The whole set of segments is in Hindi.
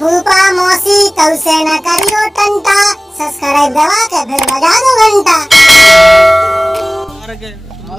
फूफा मौसी कल से न करियो टंटा सब्सक्राइब दबा के फिर बजा दो घंटा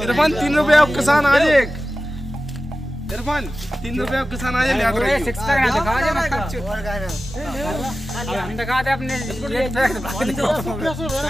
इरफान तीन रुपए आप किसान आ जाए इरफान तीन रुपए आप किसान आ जाए याद रखिए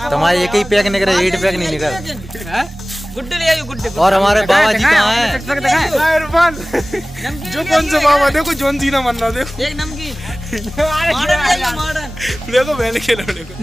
तुम्हारे एक ही पैक निकले एट पैक नहीं निकल। गुड्डे ले आइयो गुड्डे। और हमारे बाबा जी कहाँ हैं? हाँ, इरफान जो कौन सा बाबा देखो जोन जीना मन रहा देखो। एक नमकीन। देखो मैंने खेला देखो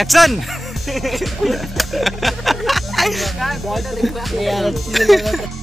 एक्शन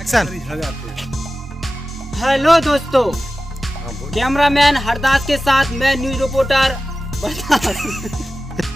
एक्शन हेलो दोस्तों. कैमरामैन हरदास के साथ मैं न्यूज़ रिपोर्टर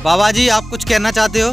बाबा जी आप कुछ कहना चाहते हो?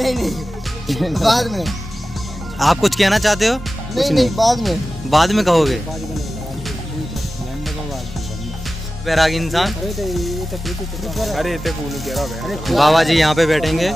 नहीं नहीं. बाद में. आप कुछ कहना चाहते हो? नहीं नहीं बाद में. बाद में कहोगे? बैरागी इंसान। अरे है बाबा जी यहाँ पे बैठेंगे।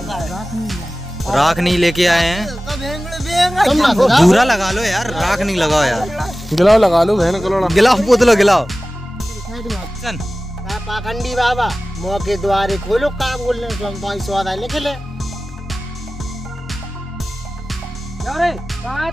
राख नहीं लेके आए हैं। धूरा लगा लो यार राख नहीं लगाओ यार। गिलाओ लगा लो बहन कलो गिलाओ पोत लो एक्शन पाखंडी बाबा मौके द्वारे खोलो का बोल रहे स्वाद आए लिख ले।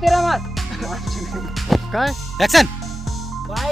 तेरा मास्क एक्शन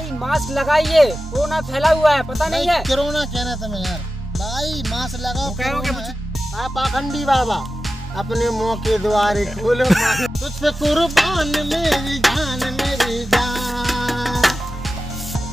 भाई मास्क लगाइए कोरोना फैला हुआ है पता नहीं है। कोरोना कहना तुम्हें यार। भाई मास्क लगाओ हाँ पाखंडी बाबा अपने मौके द्वारे खोलो। तुझ पे कुर्बान मेरी जान मेरी जान।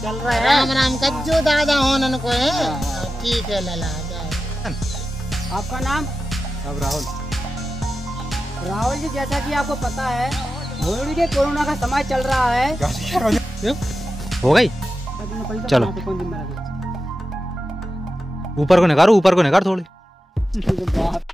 चल रहा है। राम राम कज्जो दादा होनन को है। ठीक है लला आपका नाम? अब राहुल। राहुल जी जैसा कि आपको पता है होली के कोरोना का समय चल रहा है। हो गई? चलो। ऊपर को निकालो ऊपर को निकाल थोड़ी।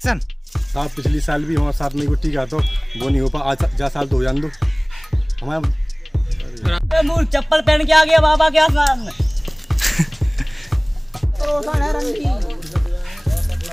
साहब पिछली साल भी हमारे साथ में गुट्टी का तो वो नहीं हो पा आज जा साल तो हो जान दो। हमारा चप्पल पहन के आ गया बाबा के सामने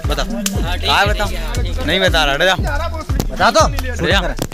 बता। क्या बता नहीं बता रहा बता तो।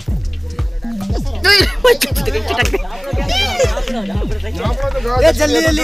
जा जल्दी जल्दी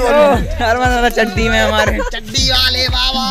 हर बंदा चड्डी में हमारे चड्डी वाले बाबा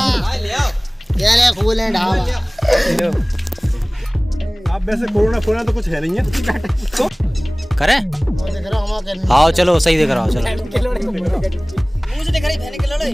ये ले फूल है ढाबा आप वैसे कोरोना फोना तो कुछ है नहीं है करें रहा हूँ आओ चलो। सही देख रहा हूँ चलो मुँह से दिख रही बहन के लड़ाई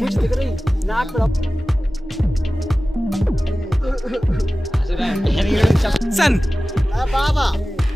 बाबा।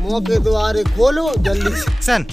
मौके द्वारे खोलो जल्दी। से एक्शन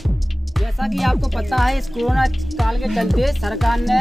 जैसा कि आपको पता है इस कोरोना काल के चलते सरकार ने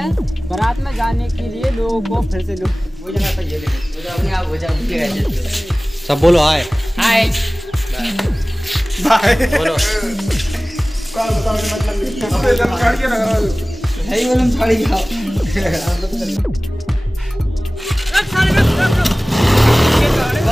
बारात में जाने के लिए लोगों को फिर से लोग सब बोलो हाय हाय बोलो।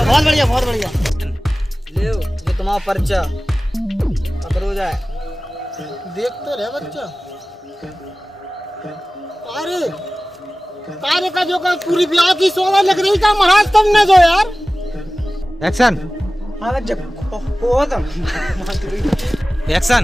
बहुत बढ़िया बहुत बढ़िया। ले जो तुम्हारा पर्चा पकड़ो जाए। देख तो रहे बच्चा। अरे कार्य का जो का पूरी ब्याह की सोना लग रही का महाराज तुमने जो यार। एक्शन अगर जब हो तुम एक्शन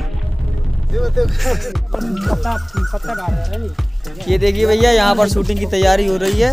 ये देखिए भैया यहाँ पर शूटिंग की तैयारी हो रही है।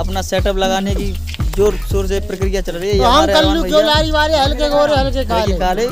अपना सेटअप लगाने की ज़ोर शोर से प्रक्रिया चल रही है। ये हम अरमान लारी वारे हल्के गोरे हल्के काले। काले।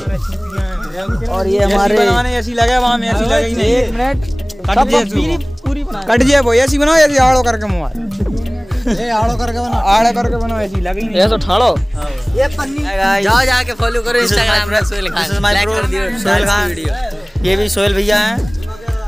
और ये हमारे ऐसी लगे वहाँ में ऐसी लगे ही एक मिनट। कट दिए पूरी पूरी बना कट जाए वो ऐसी बनाओ ऐसी आड़ो करके मोबाइल ए आड़ो करके बना आड़े करके बनाओ ऐसी लगे ही नहीं। ये तो ठाड़ो ये पन्नी। जाओ जाके फॉलो करो इंस्टाग्राम पे। सोहेल खान लाइक कर दियो सोहेल खान ये भी सोहेल भैया हैं।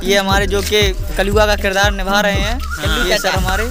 ये हमारे जो के कलुआ का किरदार निभा रहे हैं। ये सर हमारे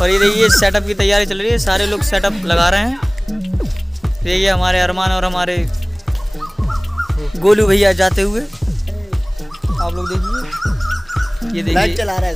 और ये देखिए सेटअप की तैयारी चल रही है। सारे लोग सेटअप लगा रहे हैं। ये ये हमारे अरमान और हमारे गोलू भैया जाते हुए। आप लोग देखिए। ये देखिए। चला रहा।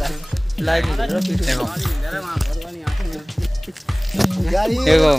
यार ये देखो।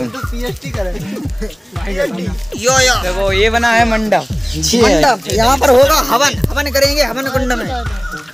यो यो। देखो ये बना है मंडप। मंडप यहाँ पर होगा हवन। हवन करेंगे हवन कुंड में।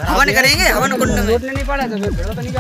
हवन करेंगे हवन कुंड में। नहीं पड़ा तो तो नहीं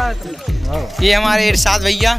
ये हमारे इरशाद भैया।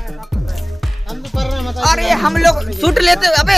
हम तो कर रहे मतलब अरे हम लोग शूट लेते अबे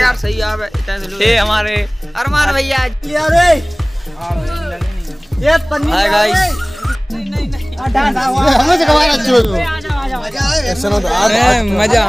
यार सही आप ये हमारे अरमान भैया। अरे ये पन्नी हाय गाइस तो मज़ा